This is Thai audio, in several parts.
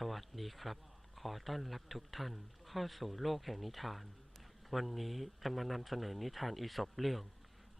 สวัสดีครับ ขอต้อนรับทุกท่านเข้าสู่โลกแห่งนิทาน วันนี้จะมานำเสนอนิทานอีสปเรื่อง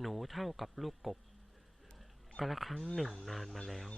หนูเท่ากับลูกกบกาละครั้งหนึ่งนานมาแล้ว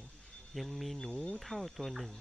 ยังมีหนูเท่าตัวหนึ่ง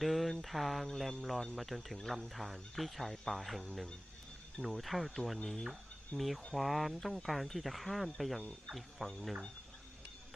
เดินทางแลมลอนมาจนถึงลำธารที่ชายป่าแห่งหนึ่ง หนูเท่าตัวนี้ มีความต้องการที่จะข้ามไปยังอีกฝั่งหนึ่ง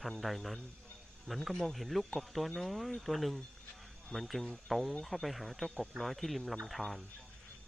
ทันใดนั้น มันก็มองเห็นลูกกบตัวน้อยตัวหนึ่ง มันจึงตรงเข้าไปหาเจ้ากบน้อยที่ริมลำธาร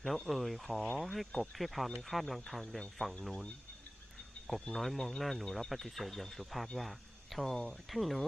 แล้วเอ่ยขอให้กบช่วยพามันข้ามลำธารไปยังฝั่งนู้น กบน้อยมองหน้าหนูแล้วปฏิเสธอย่างสุภาพว่า โธ่ท่านหนู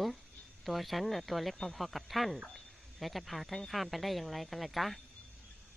ตัวฉันน่ะตัวเล็กพอๆกับท่าน แล้วจะพาท่านข้ามไปได้อย่างไรกันล่ะจ๊ะ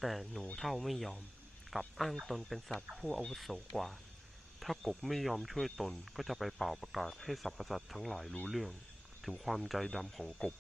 แต่หนูเท่าไม่ยอมกลับอ้างตนเป็นสัตว์ผู้อาวุโสกว่า ถ้ากบไม่ยอมช่วยตนก็จะไปเป่าประกาศให้สรรพสัตว์ทั้งหลายรู้เรื่อง ถึงความใจดำของกบ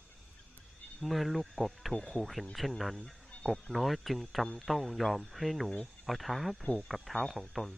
เมื่อลูกกบถูกขู่เข็นเช่นนั้น กบน้อยจึงจำต้องยอมให้หนูเอาเท้าผูกกับเท้าของตน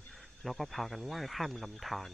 แล้วก็พากันว่ายข้ามลำธาร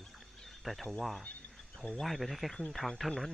แต่ทว่าพอว่ายไปได้แค่ครึ่งทางเท่านั้น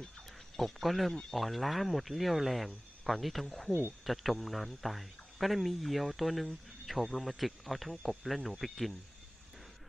กบก็เริ่มอ่อนล้าหมดเรี่ยวแรง ก่อนที่ทั้งคู่จะจมน้ำตาย ก็ได้มีเหยี่ยวตัวหนึ่งโฉบลงมาจิกเอาทั้งกบและหนูไปกิน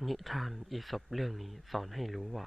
นิทานอีสปเรื่องนี้สอนให้รู้ว่า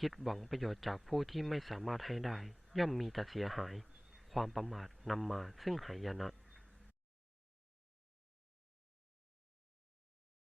คิดหวังประโยชน์จากผู้ที่ไม่สามารถให้ได้ ย่อมมีแต่เสียหาย ความประมาทนำมาซึ่งหายนะ